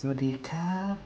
สวัสดีครับ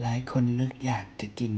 หลายคนนึกอยากจะกิน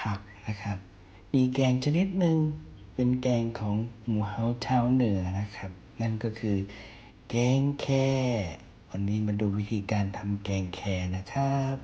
ผักนะครับ มีแกงชนิดหนึ่งเป็นแกงของหมู่เฮาชาเหนือนะครับ นั่นก็คือ แกงแค่วันนี้มาดูวิธีการทำแกงแค่นะครับ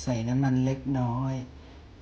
ใส่น้ำมันเล็กน้อย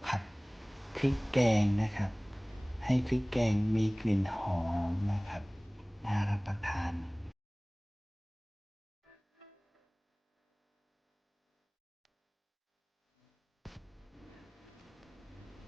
ผัดพริกแกงนะครับ ให้พริกแกงมีกลิ่นหอมนะครับ น่ารับประทาน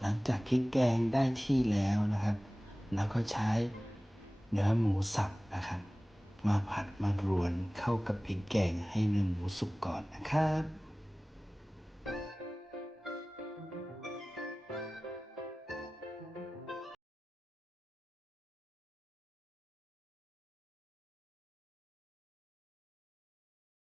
หลังจากพริกแกงได้ที่แล้วนะครับเราก็ใช้เนื้อหมูสับนะครับ มาผัดมารวนเข้ากับพริกแกงให้เนื้อหมูสุกก่อนนะครับ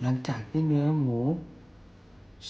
หลังจากที่เนื้อหมู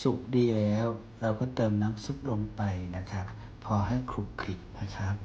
สุกดีแล้ว เราก็เติมน้ำซุปลงไปนะครับ พอให้คลุกคลิกนะครับ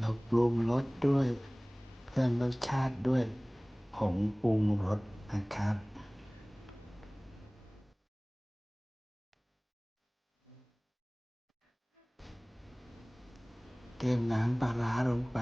เราปรุงรสด้วยเพิ่มรสชาติด้วยผงปรุงรสนะครับเติมน้ำปลาร้าลงไป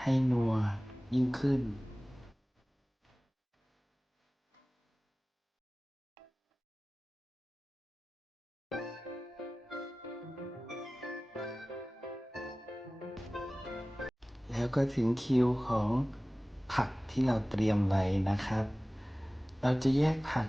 ให้นัว ยิ่งขึ้นแล้วก็ถึงคิวของผักที่เราเตรียมไว้นะครับ เราจะแยกผัก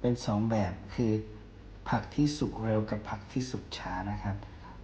เป็นสองแบบคือ ผักที่สุกเร็วกับผักที่สุกช้านะครับ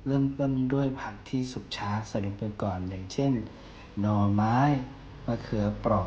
เริ่มต้นด้วยผักที่สุกช้าใส่ลงไปก่อนอย่างเช่น หน่อไม้มะเขือเปราะ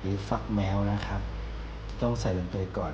หรือฟักแมวนะครับ ต้องใส่ลงไปก่อน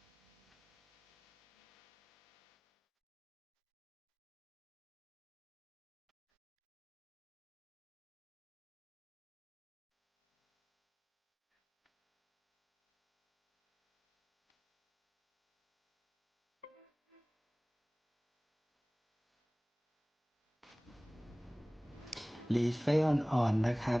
หลีไฟอ่อนๆนะครับ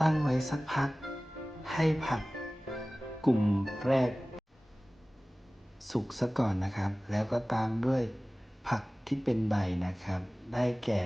ตั้งไว้สักพักให้ผักกลุ่มแรก สุกซะก่อนนะครับ แล้วก็ตามด้วยผักที่เป็นใบนะครับ ได้แก่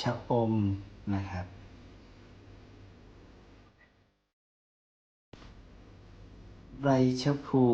ชะอมนะครับ ไรชะพู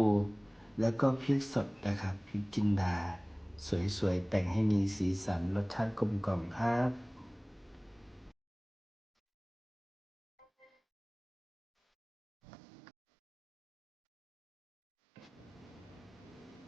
แล้วก็พริกสดนะครับพริกจินดา สวยๆ แต่งให้มีสีสันรสชาติกลมกล่อมครับ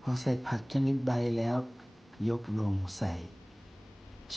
พอใส่ผักชนิดใบแล้ว ยกลงใส่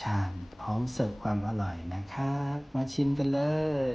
ชามพร้อมเสิร์ฟความอร่อยนะครับ มาชิมกันเลย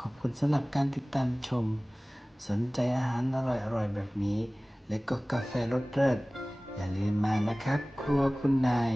ขอบคุณสำหรับการติดตามชม สนใจอาหารอร่อยๆ แบบนี้ และก็กาแฟรสเลิศ อย่าลืมมานะครับ ครัวคุณนาย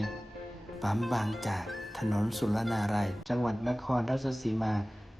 ปั๊มบางจากถนนสุรนารายจังหวัดนครราชสีมา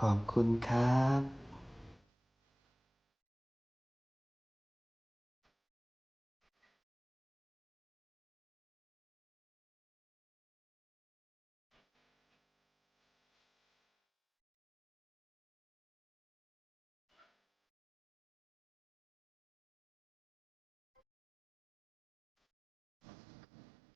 ขอบคุณครับ